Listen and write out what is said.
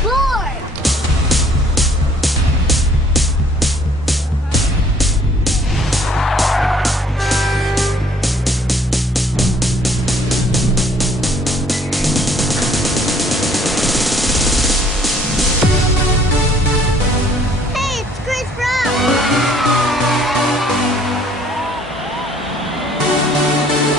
Whoa!